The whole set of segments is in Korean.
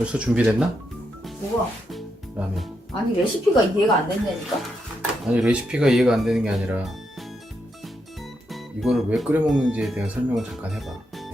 벌써 준비됐나? 뭐가? 라면. 아니 레시피가 이해가 안 된다니까? 아니 레시피가 이해가 안 되는 게 아니라 이거를 왜 끓여 먹는지에 대한 설명을 잠깐 해봐.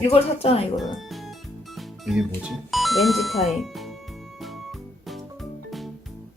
이걸 샀잖아 이거를 이게 뭐지? 렌즈 타임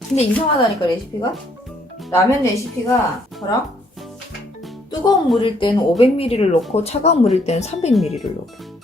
근데 이상하다니까 레시피가 라면 레시피가 뭐라? 뜨거운 물일 때는 500ml를 넣고 차가운 물일 때는 300ml를 넣어 이 개소리야.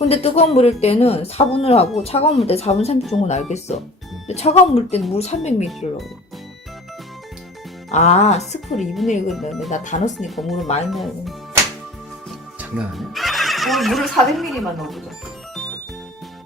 근데 뜨거운 물일 때는 4분을 하고 차가운 물 때 4분 30초는 알겠어 근데 차가운 물 때는 물 300ml를 넣어 아 스프를 2분의 1을 넣는데 나 다 넣었으니까 물을 많이 넣어야 돼 장난 아니야? 오늘 물을 400ml만 넣어보자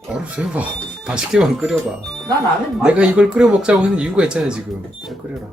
알았어 해봐. 맛있게만 끓여봐. 나 라면 내가 이걸 끓여 먹자고 하는 이유가 있잖아 지금. 잘 끓여라.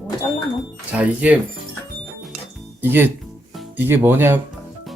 어, 잘라 놔. 자 이게 이게 이게 뭐냐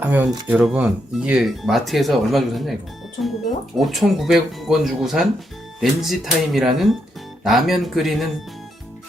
하면 여러분 이게 마트에서 얼마 주고 샀냐 이거 5,900원? 5,900원 주고 산 렌지 타임이라는 라면 끓이는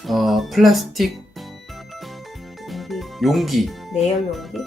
어, 플라스틱 용기 내열 용기.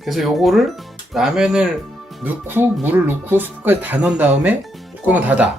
그래서 요거를 라면을 넣고 물을 넣고 스프까지 다 넣은 다음에 뚜껑을 닫아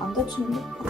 안 다치는데?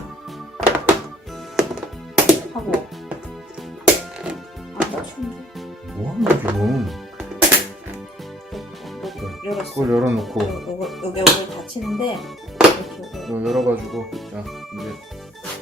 열었어. 그걸 열어놓고 요거, 여기 여기 다치는데 이렇게. 이거 열어가지고 자 이제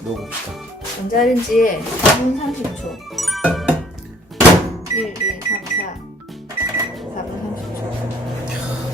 넣어봅시다 전자레인지에 4분 30초. 1, 2, 3, 4. 4분 30초.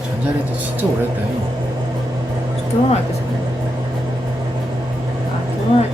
전자레인지 진짜 오래됐다 잉. 결혼할 때 샀는데. 아, 결혼할 때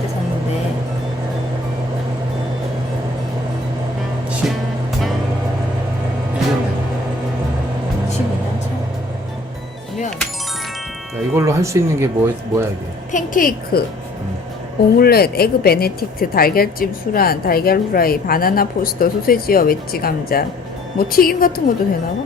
이걸로 할 수 있는 게 뭐, 뭐야 이게 팬케이크, 음. 오믈렛, 에그 베네딕트, 달걀찜, 수란, 달걀 후라이, 바나나 포스터, 소세지와 웨지 감자. 뭐 튀김 같은 것도 되나 봐.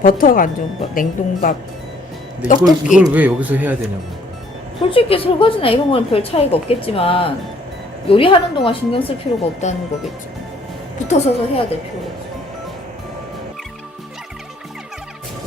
버터 간종밥, 냉동밥. 근데 이걸, 떡볶이. 이걸 왜 여기서 해야 되냐고 솔직히 설거지나 이런 거는 별 차이가 없겠지만 요리하는 동안 신경 쓸 필요가 없다는 거겠지. 붙어 서서 해야 될 필요가 없어.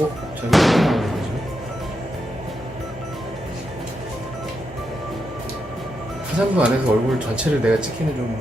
어? 자기 화장도 안 해서 얼굴 전체를 내가 찍기는 좀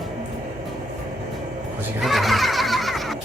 거시기 하다.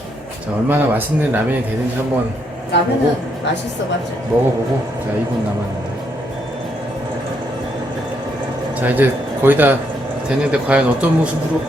자 얼마나 맛있는 라면이 되는지 한번 라면은 맛있어 맞지? 먹어보고. 자 2분 남았는데. 자 이제 거의 다 됐는데 과연 어떤 모습으로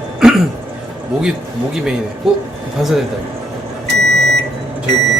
목이 목이 메이네 어? 반사된다. 저기 보다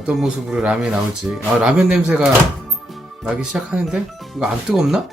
어떤 모습으로 라면이 나올지. 아 라면 냄새가 나기 시작하는데 이거 안 뜨겁나?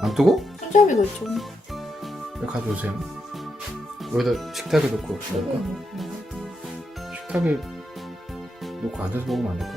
안 뜨거? 손잡이가 있죠. 여기 가져오세요 여기다 식탁에 놓고 먹을까? 식탁에 놓고 앉아서 먹으면 안 될까?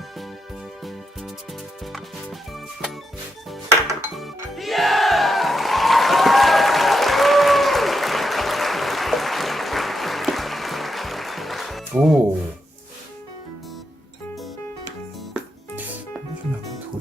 오.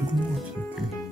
익은 것 같은 느낌.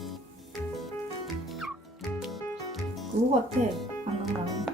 그거 같아. 한강라면.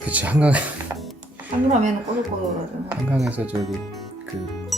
그치 한강 한강라면은 꼬들꼬들하잖아. 한강에서 저기 그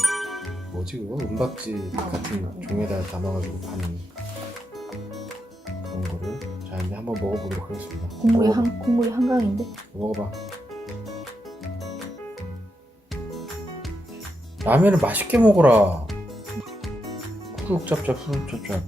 뭐지 그거 은박지 아, 같은 음. 종에다 담아가지고 파는 그런 거를 자 이제 한번 먹어보도록 하겠습니다. 국물이 먹어봐. 한 국물이 한강인데. 먹어봐. 라면을 맛있게 먹어라. 후룩 짭짭 후룩 짭짭.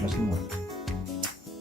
맛있나?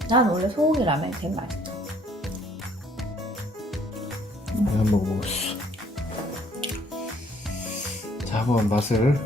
난 원래 소고기 라면이 제일 맛있어. 내가 한번 먹어봤어. 자, 한번 맛을.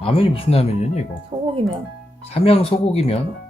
라면이 무슨 라면이냐 이거? 소고기면 삼양 소고기면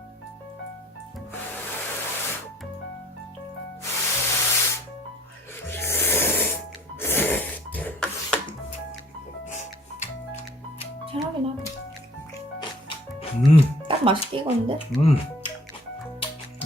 음, 딱 맛있게 익었는데? 음,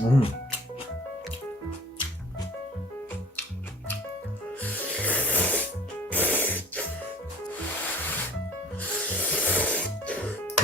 음.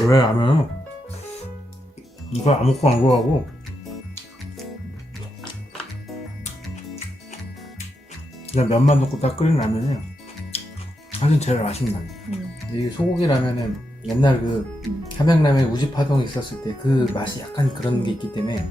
왜 하면 이거 아무것도 안 구하고 그냥 면만 넣고 딱 끓인 라면이 사실 제일 맛있는 라면 음. 이 소고기 라면은 옛날 그 함양라면 우지파동 있었을 때 그 맛이 약간 그런 게 있기 때문에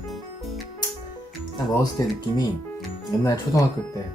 딱 먹었을 때 느낌이 옛날 초등학교 때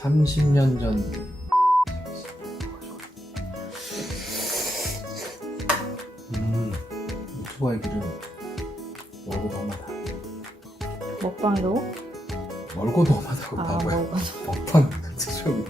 30년 전 음, 유튜버의 길은 멀고도 험하다 먹방이라고? 멀고도 험하다고 아. 먹방 최초로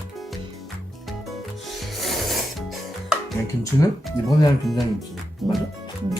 김치는 이번에 한 김장김치 맞아? 음.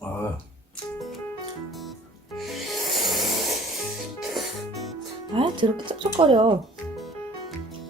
아 아, 저렇게 쩝쩝거려.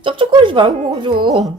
쩝쩝거리지 말고 먹어줘.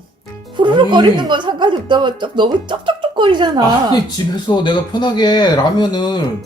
후루룩거리는 아니. 건 상관이 없다고 쩝- 너무 쩝쩝쩝거리잖아. 아니 집에서 내가 편하게 라면을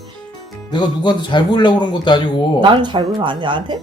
내가 누구한테 잘 보이려고 그런 것도 아니고 나는 잘 보면 안 돼, 나한테?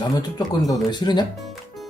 라면 쩝쩝거린다고 내가 싫으냐?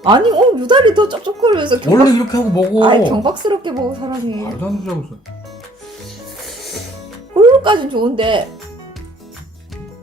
아니, 어, 유달이 더 쩝쩝거리면서 경박, 원래 이렇게 하고 먹어 아니, 경박스럽게 먹어, 사람이. 말도 안 소리 하고 후루룩까진 좋은데,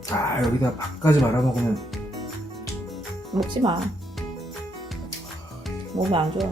있어 아 여기다 밥까지 말아 먹으면 먹지 마. 몸에 안 좋아.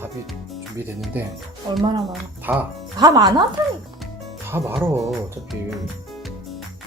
밥이 준비됐는데 얼마나 많아. 다다다 많았다니까. 말어 어차피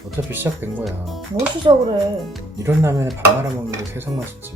어차피 시작된 거야 뭐 시작을 해. 이런 라면에 밥 말아 먹는 게 세상 맛있지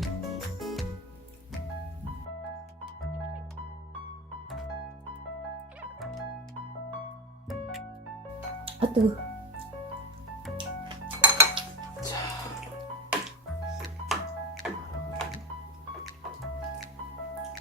아, 뜨거.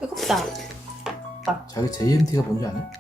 뜨겁다. 자기 JMT가 뭔지 아냐?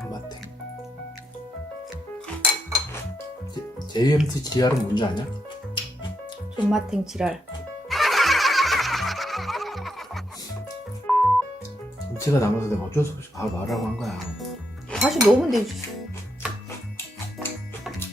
존맛탱 JMT GR은 뭔지 아냐? 존맛탱 지랄. 김치가 남아서 내가 어쩔 수 없이 밥 말하고 한 거야 다시 넣으면 되지.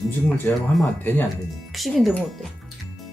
음식물 제하고 하면 안 되니 안 되니 식인데 뭐 어때?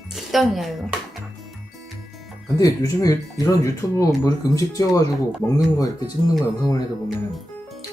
식당이냐 이거? 근데 요즘에 유- 이런 유튜브 뭐 이렇게 음식 찍어가지고 먹는 거 이렇게 찍는 거 영상 올리다 보면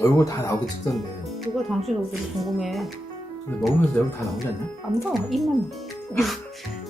얼굴 다 나오게 찍던데 누가 당신 얼굴이 궁금해. 근데 먹으면서 내 얼굴 다 나오지 않냐? 안 나와 입만 나.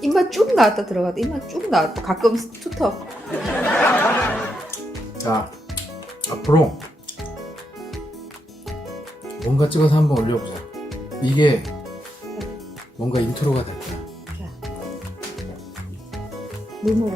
입만 쭉 나왔다 들어갔다 입만 쭉 나왔다 가끔 투턱. 자 앞으로 뭔가 찍어서 한번 올려보자 이게 뭔가 인트로가 될 거야 물 먹어.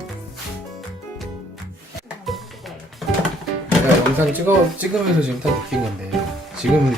내가 영상 찍어 찍으면서 지금 딱 느낀 건데 지금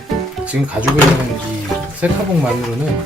지금 가지고 있는 이 셀카봉만으로는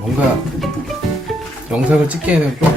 뭔가 영상을 찍기에는 좀.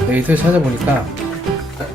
내가 인터넷 찾아보니까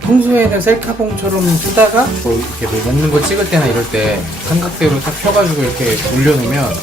평소에는 셀카봉처럼 쓰다가 뭐 이렇게 뭐 먹는 거 찍을 때나 이럴 때 삼각대로 딱 펴가지고 이렇게 올려놓으면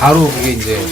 바로 그게 이제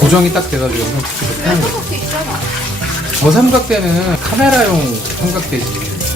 고정이 딱 돼가지고 영상 찍기 하는 거죠. 저 삼각대는 카메라용 삼각대지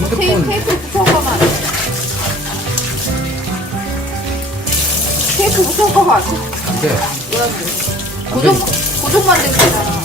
핸드폰 테이프 붙여가면 안 돼. 테이프 붙여가면 안 돼. 안 돼? 고정 고정만 되면 되잖아.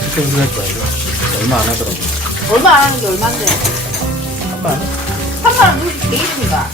그렇게 우승할 거야 이거 얼마 안 하더라고 얼마 안 하는 게 얼마인데? 한만 원? 3만 원내 이름인가?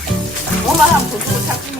5만 하면 더 주고 샀지